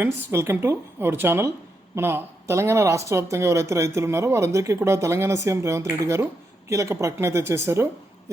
Friends welcome to our channel మన తెలంగాణ రాష్ట్ర వ్యాప్తంగా ఎవరైతే రైతులు ఉన్నారో వారందరికీ కూడా తెలంగాణ సీఎం రేవంత్ రెడ్డి గారు కీలక ప్రకటన అయితే చేశారు.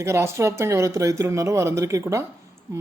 ఇక రాష్ట్ర వ్యాప్తంగా ఎవరైతే రైతులు ఉన్నారో వారందరికీ కూడా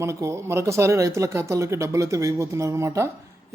మనకు మరొకసారి రైతుల ఖాతాల్లోకి డబ్బులు అయితే వేయబోతున్నారు అనమాట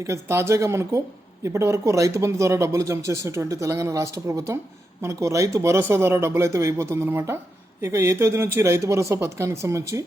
ఇక తాజాగా మనకు ఇప్పటి వరకు రైతు బంధు ద్వారా డబ్బులు జమ చేసినటువంటి తెలంగాణ రాష్ట్ర ప్రభుత్వం మనకు రైతు భరోసా ద్వారా డబ్బులు అయితే వేయబోతుందన్నమాట. ఇక ఏ తేదీ నుంచి రైతు భరోసా పథకానికి సంబంధించి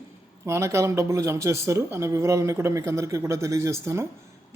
వానాకాలం డబ్బులు జమ చేస్తారు అనే వివరాలన్నీ కూడా మీకు అందరికీ కూడా తెలియజేస్తాను.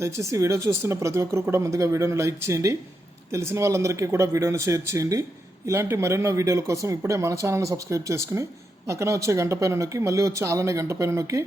దయచేసి వీడియో చూస్తున్న ప్రతి ఒక్కరు కూడా ముందుగా వీడియోను లైక్ చేయండి. తెలిసిన వాళ్ళందరికీ కూడా వీడియోను షేర్ చేయండి. ఇలాంటి మరెన్నో వీడియోల కోసం ఇప్పుడే మన ఛానల్ని సబ్స్క్రైబ్ చేసుకుని పక్కన వచ్చే గంట పైన నొక్కి మళ్ళీ వచ్చే ఆలనే గంట పైన నొక్కి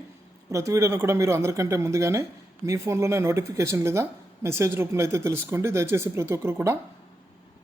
ప్రతి వీడియోను కూడా మీరు అందరికంటే ముందుగానే మీ ఫోన్లోనే నోటిఫికేషన్ లేదా మెసేజ్ రూపంలో అయితే తెలుసుకోండి. దయచేసి ప్రతి ఒక్కరు కూడా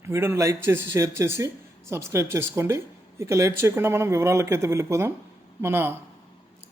వీడియోను లైక్ చేసి షేర్ చేసి సబ్స్క్రైబ్ చేసుకోండి. ఇక లేట్ చేయకుండా మనం వివరాలకైతే వెళ్ళిపోదాం. మన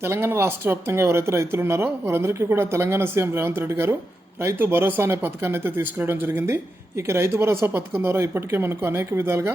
తెలంగాణ రాష్ట్ర వ్యాప్తంగా ఎవరైతే రైతులు ఉన్నారో వారందరికీ కూడా తెలంగాణ సీఎం రేవంత్ రెడ్డి గారు రైతు భరోసా అనే పథకాన్ని అయితే తీసుకురావడం జరిగింది. ఇక రైతు భరోసా పథకం ద్వారా ఇప్పటికే మనకు అనేక విధాలుగా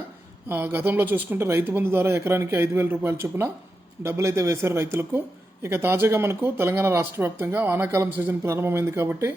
గతంలో చూసుకుంటే రైతు బంధు ద్వారా ఎకరానికి ఐదు వేల రూపాయల చొప్పున డబ్బులు అయితే వేశారు రైతులకు. ఇక తాజాగా మనకు తెలంగాణ రాష్ట్ర వ్యాప్తంగా వానాకాలం సీజన్ ప్రారంభమైంది కాబట్టి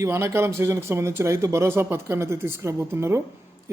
ఈ వానాకాలం సీజన్కి సంబంధించి రైతు భరోసా పథకాన్ని అయితే తీసుకురాబోతున్నారు.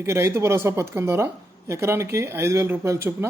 ఇక రైతు భరోసా పథకం ద్వారా ఎకరానికి ఐదు వేల రూపాయల చొప్పున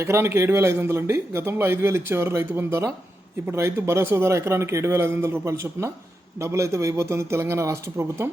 ఎకరానికి ఏడు వేల ఐదు వందలు అండి. గతంలో ఐదు వేలు ఇచ్చేవారు రైతు బంధు ద్వారా ఇప్పుడు రైతు భరోసా ద్వారా ఎకరానికి ఏడు వేల ఐదు వందల రూపాయల చొప్పున డబ్బులు అయితే వేయబోతుంది తెలంగాణ రాష్ట్ర ప్రభుత్వం.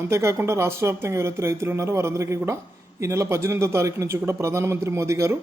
అంతేకాకుండా రాష్ట్ర వ్యాప్తంగా ఎవరైతే రైతులు ఉన్నారో వారందరికీ కూడా ఈ నెల పద్దెనిమిదో తారీఖు నుంచి కూడా ప్రధానమంత్రి మోదీ గారు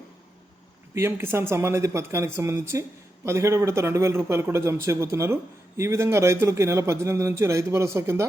పీఎం కిసాన్ సమ్మాన్ నిధి పథకానికి సంబంధించి పదిహేడు విడత రెండు వేల రూపాయలు కూడా జమ చేయబోతున్నారు. ఈ విధంగా రైతులకు ఈ నెల పద్దెనిమిది నుంచి రైతు భరోసా కింద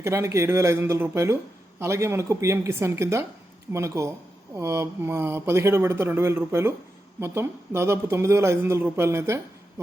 ఎకరానికి ఏడు వేల ఐదు వందల రూపాయలు అలాగే మనకు పీఎం కిసాన్ కింద మనకు పదిహేడు విడత రెండు వేల రూపాయలు. మొత్తం దాదాపు తొమ్మిది వేల ఐదు వందల రూపాయలనైతే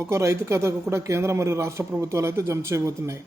ఒక్కో రైతు ఖాతాకు కూడా కేంద్ర మరియు రాష్ట్ర ప్రభుత్వాలు అయితే జమ చేయబోతున్నాయి.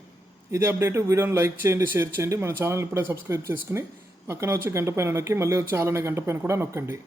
ఇదే అప్డేట్. వీడియోని లైక్ చేయండి షేర్ చేయండి. మన ఛానల్ ఇప్పుడే సబ్స్క్రైబ్ చేసుకుని పక్కన వచ్చి గంట పైన నొక్కి మళ్ళీ వచ్చి అలానే గంట పైన కూడా నొక్కండి.